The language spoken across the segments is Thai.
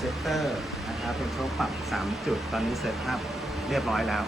เซปเตอร์นะครับเป็นโชคปรับ 3 จุดตอนนี้เซตอัพเรียบร้อยแล้ว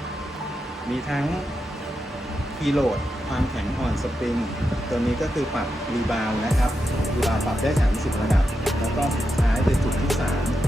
มีทั้งพีโหลดความแข็งอ่อนสปริง ตัวนี้ก็คือปรับรีบาวนะครับรีบาวปรับได้ 30 ระดับ แล้วก็สุดท้ายเป็นจุดที่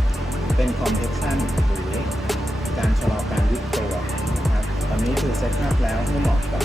3 เป็นคอมเพรสชันหรือการชะลอการยึดตัวนะครับตอนนี้คือเซตอัพแล้วให้เหมาะกับ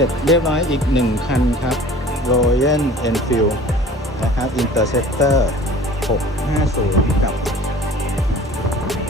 ร็จเรียบร้อยอีกหนึ่งคันครับ Royal Enfield นะครับ Interceptor 650 กับ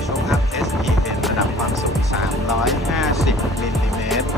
โชว์อัพ SPN ระดับความสูง 350มิลลิเมตร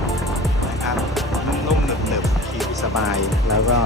นะครับ นุ่มๆหนึบๆขี่สบาย แล้วก็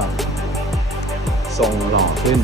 ทรงหล่อขึ้น